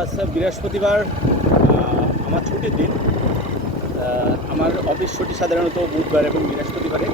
আচ্ছা বৃহস্পতিবার আমার ছুটির দিন। আমার অফিস ছুটি সাধারণত বুধবার এবং বৃহস্পতিবারে।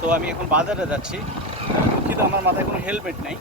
তো আমি এখন বাজারে যাচ্ছি। কিন্তু আমার মাথায় কোনো হেলমেট নেই,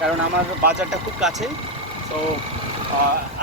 কারণ আমার বাজারটা খুব কাছে তো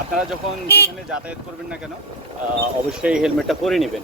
আপনারা যখন যেখানে যাতায়াত করবেন না কেন অবশ্যই হেলমেটটা পরে নেবেন।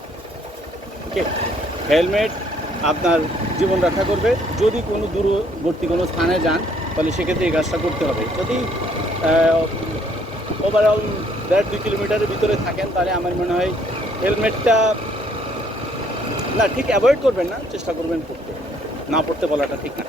ওকে হেলমেট আপনার জীবন রক্ষা করবে। যদি কোনো দূরবর্তী কোনো স্থানে যান, তাহলে সেক্ষেত্রে এই কাজটা করতে হবে। যদি ওভারঅল দেড় দুই কিলোমিটারের ভিতরে থাকেন, তাহলে আমার মনে হয় হেলমেটটা না, ঠিক অ্যাভয়েড করবেন না, চেষ্টা করবেন পড়তে। না পড়তে বলাটা ঠিক না।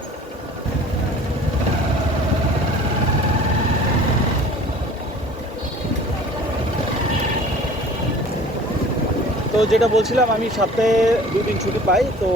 তো যেটা বলছিলাম, আমি সপ্তাহে দুদিন ছুটি পাই, তো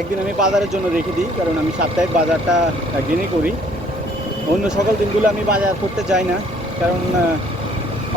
একদিন আমি বাজারের জন্য রেখে দিই, কারণ আমি সাপ্তাহিক বাজারটা একদিনই করি। অন্য সকল দিনগুলো আমি বাজার করতে যাই না, কারণ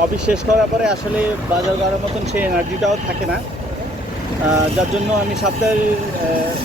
অফিস শেষ করার পরে আসলে বাজার করার মতন সেই এনার্জিটাও থাকে না। যার জন্য আমি সপ্তাহের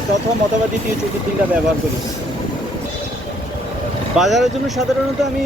প্রথম অথবা দ্বিতীয় ছুটির দিনটা ব্যবহার করি। বাজারের জন্য সাধারণত আমি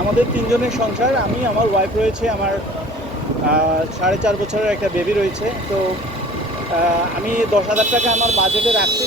আমাদের তিনজনের সংসার, আমি, আমার ওয়াইফ রয়েছে, আমার সাড়ে চার বছরের একটা বেবি রয়েছে, তো আমি দশ হাজার টাকা আমার বাজেটে রাখছি,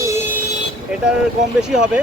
এটার কম বেশি হবে।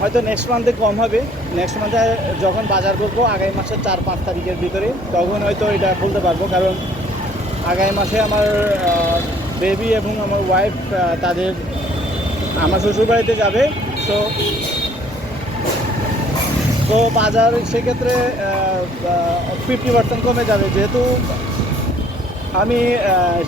হয়তো নেক্সট মান্থে কম হবে। নেক্সট মান্থে যখন বাজার করব, আগামী মাসের চার, পাঁচ তারিখের ভিতরে, তখন হয়তো এটা বলতে পারব। কারণ আগামী মাসে আমার বেবি এবং আমার ওয়াইফ তাদের, আমার শ্বশুরবাড়িতে যাবে। তো তো বাজার সেক্ষেত্রে ফিফটি পার্সেন্ট কমে যাবে। যেহেতু আমি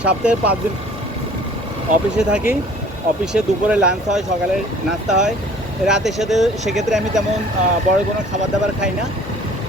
সপ্তাহে পাঁচ দিন অফিসে থাকি। অফিসে দুপুরে লাঞ্চ হয়, সকালে নাস্তা হয়। রাতে সাথে সেক্ষেত্রে আমি তেমন বড় কোনো খাবার দাবার খাই না।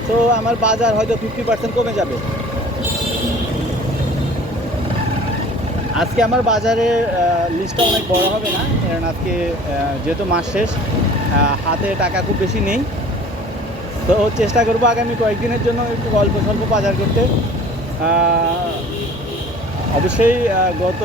তো আমার বাজার হয়তো ফিফটি পার্সেন্ট কমে যাবে। আজকে আমার বাজারের লিস্টটা অনেক বড় হবে না, কারণ আজকে যেহেতু মাস শেষ হাতে টাকা খুব বেশি নেই। তো চেষ্টা করব আগামী কয়েকদিনের জন্য একটু অল্প স্বল্প বাজার করতে। অবশ্যই গত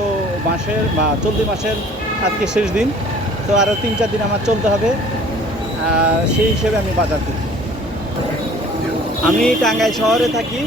মাসের বা চলতি মাসের আজকে শেষ দিন। তো আরও তিন চার দিন আমার চলতে হবে। সেই হিসেবে আমি বাজার করি আমি টাঙ্গাইল শহরে থাকি।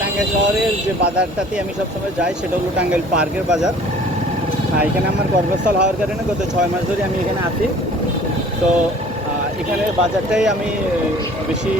টাঙ্গাইল শহরের যে বাজারটাতে আমি সবসময় যাই সেটা হলো টাঙ্গাইল পার্কের বাজার। এখানে আমার কর্মস্থল হওয়ার কারণে গত ছয় মাস ধরে আমি এখানে আছি। তো এখানে বাজারটাই আমি বেশি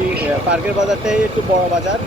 পার্কের বাজারটাই একটু বড় বাজার।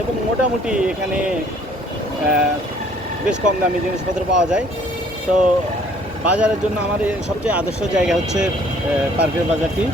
এবং মোটামুটি এখানে বেশ কম দামি জিনিসপত্র পাওয়া যায়। তো বাজারের জন্য আমার সবচেয়ে আদর্শ জায়গা হচ্ছে পার্কের বাজারটি।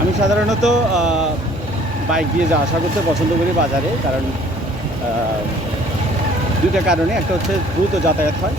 আমি সাধারণত বাইক দিয়ে যাওয়া আসা করতে পছন্দ করি বাজারে, কারণ দুইটা কারণে। একটা হচ্ছে দ্রুত যাতায়াত হয়,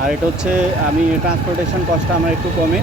আর এটা হচ্ছে আমি ট্রান্সপোর্টেশন কস্টটা আমার একটু কমে।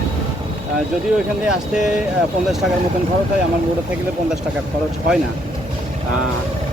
যদিও এখান থেকে আসতে পঞ্চাশ টাকার মতন খরচ হয়, আমার মোটর থাকলে পঞ্চাশ টাকার খরচ হয় না।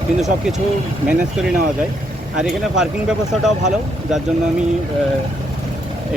কিন্তু সব কিছু ম্যানেজ করে নেওয়া যায়। আর এখানে পার্কিং ব্যবস্থাটাও ভালো, যার জন্য আমি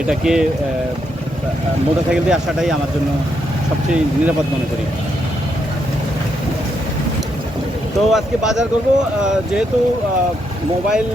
এটাকে মোটর সাইকেল দিয়ে আসাটাই আমার জন্য সবচেয়ে নিরাপদ মনে করি। তো আজকে বাজার করব যেহেতু মোবাইল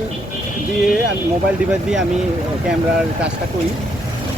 দিয়ে, আমি, মোবাইল ডিভাইস দিয়ে আমি ক্যামেরার কাজটা করি,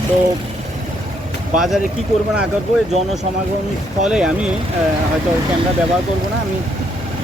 তো বাজারে কি করব না করব জনসমাগম স্থলে আমি হয়তো ক্যামেরা ব্যবহার করব না, আমি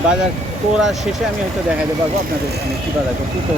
বাজার করার শেষে আমি হয়তো দেখাতে পারব আপনাদের আমি কী বাজার করছি। তো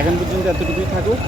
এখন পর্যন্ত এতটুকুই থাকুক।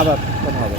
আবার কথা হবে।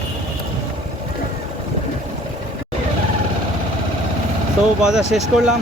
তো বাজার শেষ করলাম।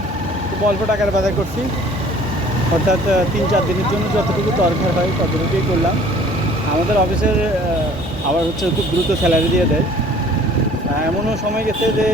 খুব অল্প টাকার বাজার করছি। অর্থাৎ তিন চার দিনের জন্য যতটুকু দরকার হয় ততটুকুই করলাম। আমাদের অফিসের আবার হচ্ছে খুব দ্রুত স্যালারি দিয়ে দেয়। এমনও সময় গেছে যে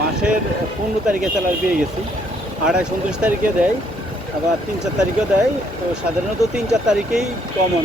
মাসের পনেরো তারিখে স্যালারি পেয়ে গেছি। আড়াই উনত্রিশ তারিখে দেয়, আবার তিন চার তারিখেও দেয়, তো সাধারণত তিন চার তারিখেই কমন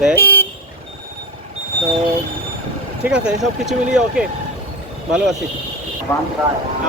দেয়। তো ঠিক আছে সব কিছু মিলিয়ে ওকে ভালো আছি।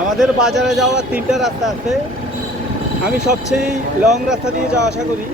আমাদের বাজারে যাওয়ার তিনটা রাস্তা আছে। আমি সবচেয়ে লং রাস্তা দিয়ে যাওয়া আসা করি,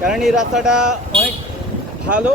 কারণ এই রাস্তাটা অনেক ভালো,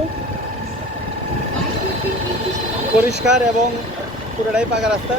পরিষ্কার এবং পুরোটাই পাকা রাস্তা।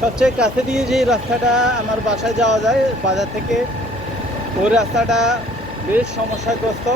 সবচেয়ে কাছে দিয়ে যে রাস্তাটা আমার বাসায় যাওয়া যায়, বাজার থেকে, ওই রাস্তাটা বেশ সমস্যাগ্রস্ত।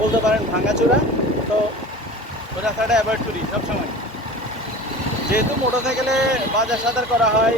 বলতে পারেন ভাঙাচোরা। তো ওই রাস্তাটা অ্যাভয়েড করি সবসময়। যেহেতু মোটরসাইকেলে বাজার সাদার করা হয়,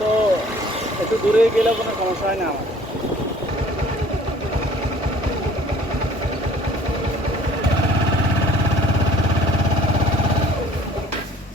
তো একটু দূরে গেলেও কোনো সমস্যা হয় না আমার।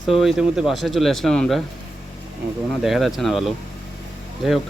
তো ইতিমধ্যে বাসায় চলে আসলাম আমরা। আমাকে ওনার দেখা যাচ্ছে না ভালো। যাই হোক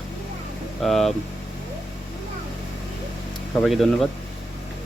সবাইকে ধন্যবাদ।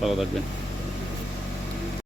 ভালো থাকবেন।